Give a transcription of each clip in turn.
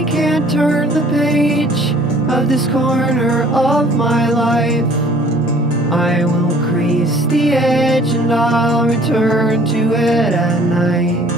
I can't turn the page of this corner of my life. I will crease the edge and I'll return to it at night.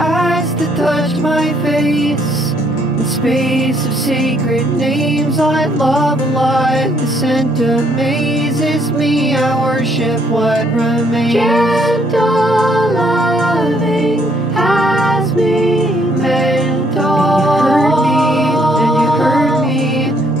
Eyes that touch my face, in space of sacred names I love a alive. The scent amazes me, I worship what remains. Gentle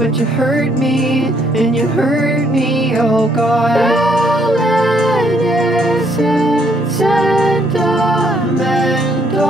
but you hurt me, and you hurt me, oh God. and.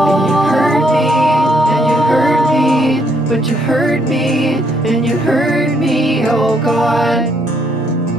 And you hurt me, and you hurt me, but you hurt me, and you hurt me, oh God.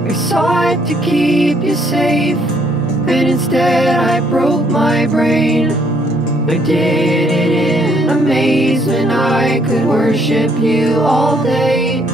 I sought to keep you safe, and instead I broke my brain. I did it in amazement, I could worship you all day.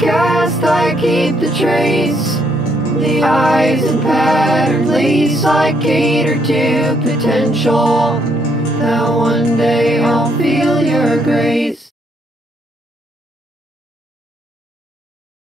Cast I keep the trace The eyes and pattern lace I cater to potential. That one day